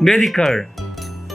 medical,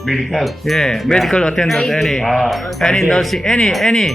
Medical. yeah, medical attendant, any, Ah, any Friday. nursing, any, any,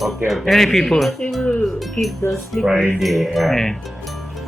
Okay, okay. any people, She will give the sleep. Friday. Yeah. yeah.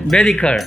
medical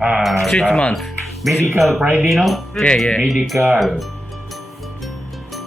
Ah, treatment, ah, medical Friday, no? yeah, yeah. Medical.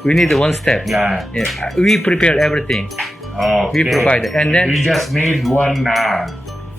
We need one step. Yeah. Yeah, we prepare everything. Okay. We provide, and then- we just need one uh,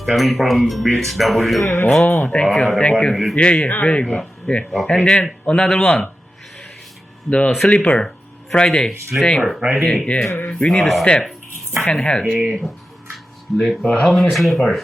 coming from BHW. Oh, thank you, Ah, thank you. with- Yeah, yeah, very good. Yeah, Okay. and then another one, the sleeper Friday. Sleeper, same. Friday. Yeah, yeah. we need a Ah. step. Can help. Okay. Slipper. How many slippers?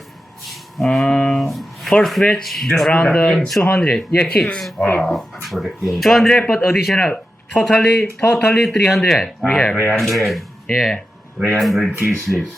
Uh, first batch Just around uh, 200. Yeah, kids. Ah, for the kids. 200 but additional. Totally, totally 300 we Ah, have. 300. Yeah. 300 pieces.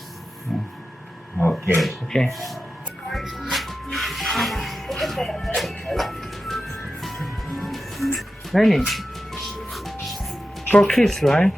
Okay. Okay. Many. For kids, right?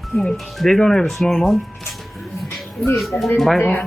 They don't have a small one. This and Buy one.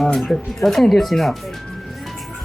Uh, that- I think that's enough.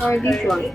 Or this one.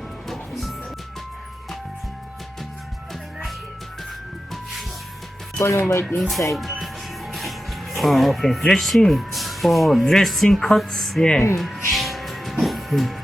Follow white inside. Oh, okay. Dressing. For dressing cuts, yeah.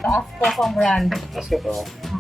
After from brand.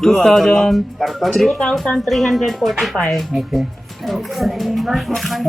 2000. 2,345. Okay. Oh,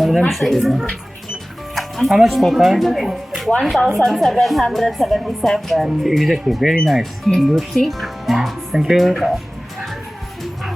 let me see this one. How much for that? 1,777. Exactly. Very nice. Mm. Good. See? Yeah. Thank you.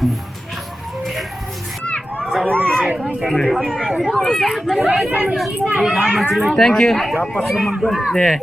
Mm. Thank you. Yeah.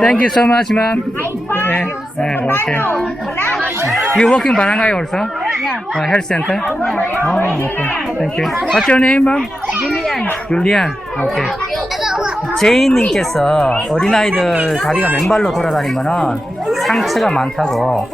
Thank you so much, ma'am. Yeah. yeah, okay. You working barangay also? Yeah. Uh, health center? Oh, okay. Thank you. What's your name, ma'am? Julian. 줄리안. 오케이. 제인님께서 어린아이들 다리가 맨발로 돌아다니면은 상처가 많다고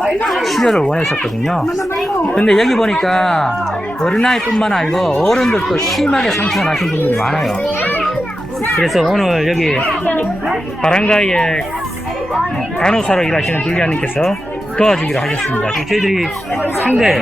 치료를 원하셨거든요. 근데 여기 보니까 어린아이뿐만 아니고 어른들도 심하게 상처가 나신 분들이 많아요. 그래서 오늘 여기 바람가이에 간호사로 일하시는 줄리안님께서 도와주기로 하셨습니다. 지금 저희들이 상대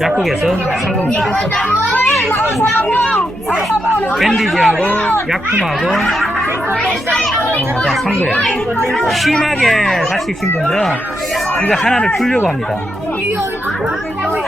약국에서 상금입니다. 밴디지하고 약품하고 어, 다산 거예요. 심하게 다치신 분들은 이거 하나를 주려고 합니다.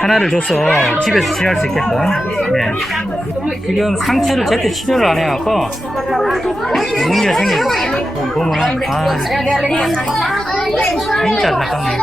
하나를 줘서 집에서 치료할 수 있게끔. 네. 지금 상처를 제때 치료를 안 해갖고 문제가 거예요. 보면은 아 진짜 안타깝네.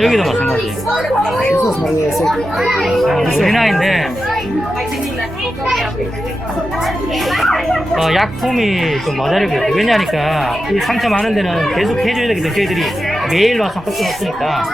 여기도 마찬가지. 어린아이인데 어, 약품이 좀 모자르거든요. 왜냐니까 이 상처 많은 데는 계속 해줘야 되거든요. 저희들이 매일 와서 할 수는 없으니까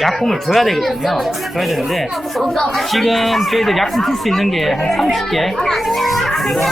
약품을 줘야 되거든요. 줘야 되는데 지금 저희들 약품 풀 수 있는 게 한 30개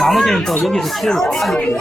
나머지는 또 여기서 치료를 못 하거든요.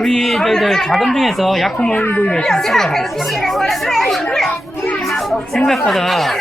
우리 저희들 자금 중에서 약품을 구입해 하겠습니다. 생각보다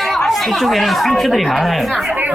이쪽에는 상처들이 많아요.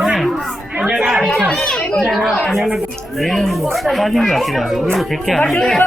네. 얘는 뭐 빠진 것 같기도 하고, 이거 될게 아닌데.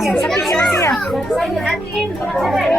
Inangnya sila siya.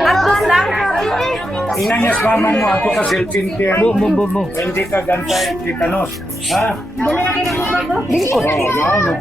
Atos lang. Mo ako ka selfie niya. Bu, bu, bu, bu. Hindi ka ganta yung titanos. Ha? Dali na kayo bumago. Lingkod. Oo, oo.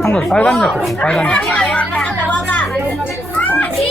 Tanggol, pailan niya. Pailan niya.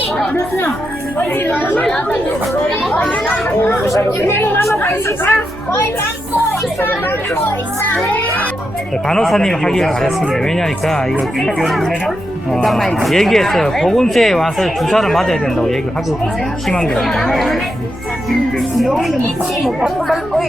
Terus na. 약. 간호사님 하길 바랬습니다. 왜냐니까, 이거, 어, 얘기해서 보건소에 와서 주사를 맞아야 된다고 얘기를 하거든요. 심한 경우.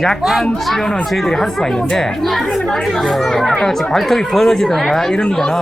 약한 치료는 저희들이 할 수가 있는데, 그 아까 같이 발톱이 벌어지던가 이런 거는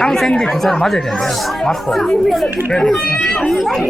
항생제 주사를 맞아야 된대요. 맞고 그래서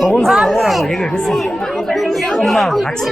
보건소로 오라고 얘기를 했습니다. 엄마하고 같이.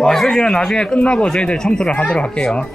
와셔지는 나중에 끝나고 저희들 청소를 하도록 할게요.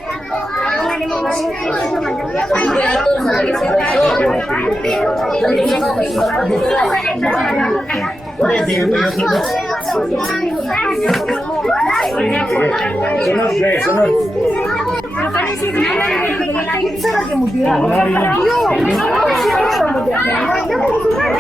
Ato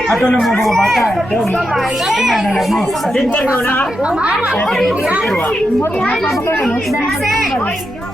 Atau nama bawa bata, Tinter kau nak? Tinter kau.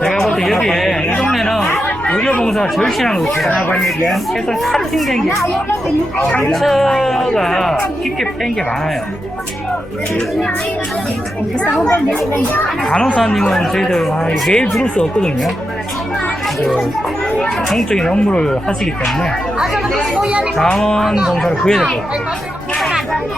내가 볼 때 여기에 이 동네는 의료봉사가 절실한 것 같아요. 그래서 카팅된 게 상처가 깊게 패인 게 많아요. 간호사님은 저희들 아, 매일 부를 수 없거든요. 그 공적인 업무를 하시기 때문에 자원 봉사를 구해야 될 것 같아요.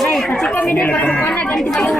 Kasi kami din pagkukuha ganti ba yung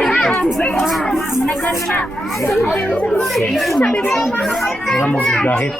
Managan na. Mga magagahit.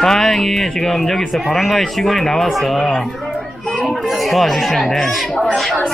다행히 지금 여기서 바람가이 직원이 나와서 도와주시는데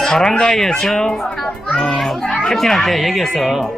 바람가이에서 어, 캡틴한테 얘기해서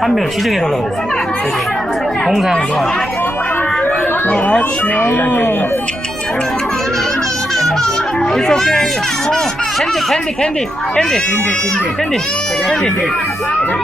한 명을 지정해 달라고 그랬어요. 공사하는 동안 아, 참. It's okay. Oh, candy, candy, candy, candy, candy, candy, candy.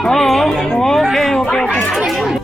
Oh, okay, okay, okay.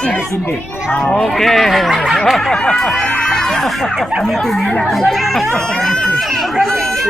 어, 어. 오케이.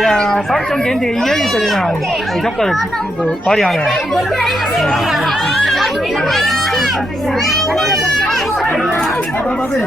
야, 삼촌 캔디 이여기서 그냥 효과를 그, 발휘하네.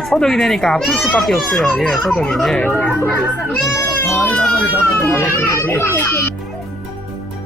소독이 되니까 아플 수밖에 없어요. 예, 소독이. 예.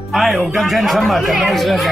Pagdagdag kayo, taga-alaglag.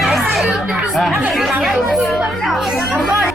Kani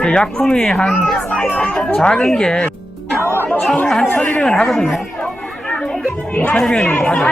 그 약품이 한 작은 게 천, 한 1200원 하거든요. 1200원 하죠.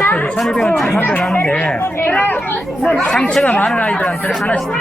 45%, 1200원, 1300원 하는데 상처가 많은 아이들한테는 하나씩 주고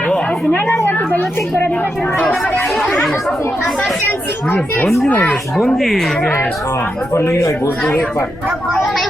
이게 뭔지 모르겠어. 뭔지 이게 bulbuhi pa.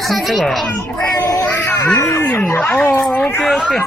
상처가 음, 어, 오케이, 오케이.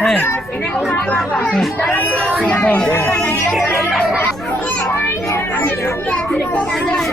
네.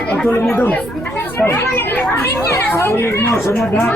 Pagtulog mo doon. Tuli mo, sunod ha.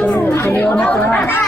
Tuli mo na ha.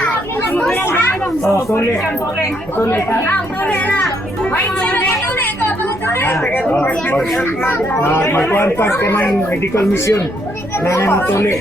Oh, tuli. Tuli ka. Ah, mag-contact ka ng medical mission na nanatuli.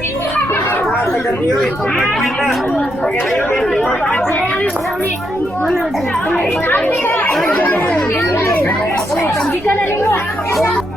Hindi ka na lang.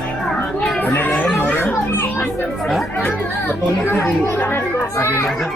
Ano na yun, Mora? Ha? Patuloy ko din. Sabi lang sa.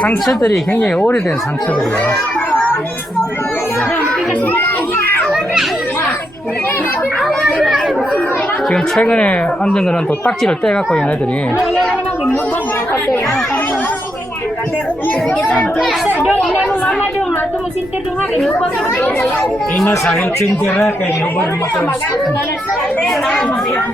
상처들이 굉장히 오래된 상처들이에요. 지금 최근에 앉은 거는 또 딱지를 떼갖고 얘네들이 Ito.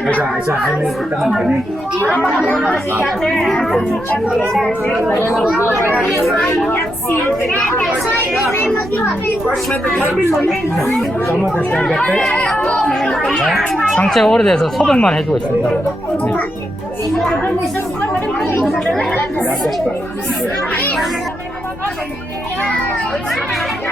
Isa, isa, ay may kutangan ka na. Sama sa standard eh. 상체가 오래돼서 소독만 해주고 있습니다. 네.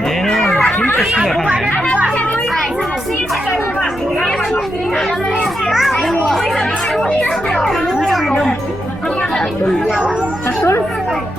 నేను కింద తెస్తున్నా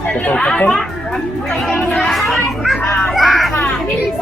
Putol-putol.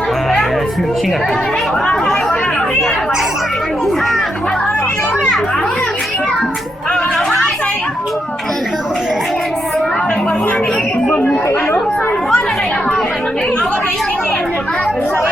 Ah, singa.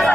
Ang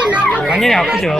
당연히 아프죠.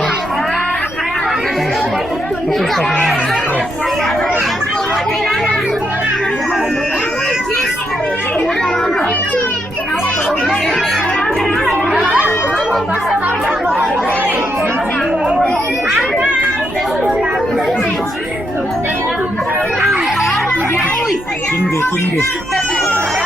Tinggi, tinggi.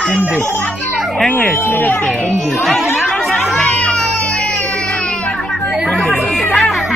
Tinggi. 행을. Tinggi.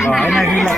Oh, enak gila.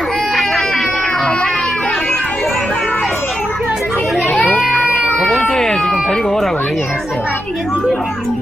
보건소에 지금 데리고 오라고 얘기했어요.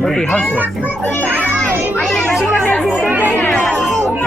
어떻게 할수 없어요.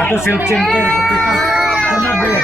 Aku self center ketika sana boleh.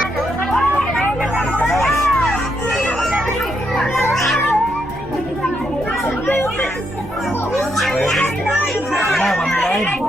Nah, online.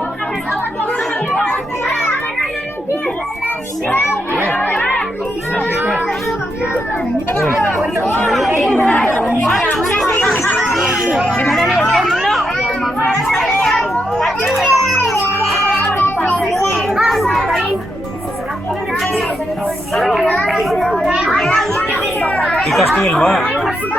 Ikaw still, wa?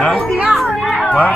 Ha? Wa?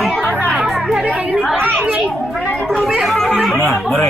Na, nare.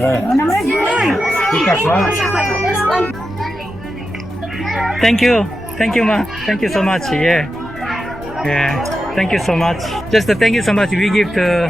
Nare. Ikas, wa? Thank you. Thank you, ma. Thank you so much. Yeah. Yeah. Thank you so much. Just uh, thank you so much. We give the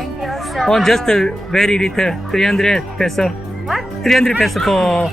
on just a very little 300 peso. What? 300 peso for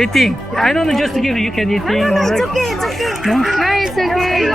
eating. I don't know, just to give you can eating. no, like- okay, it's okay. No? No, it's okay.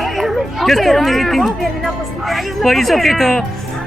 Just Okay, only eating. But it's okay to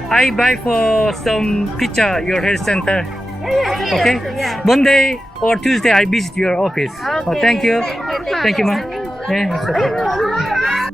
I buy for some pizza your health center. Yeah, okay. Yeah. Monday or Tuesday, I visit your office. Okay. Oh, thank you. Thank you, thank you ma'am. Yeah,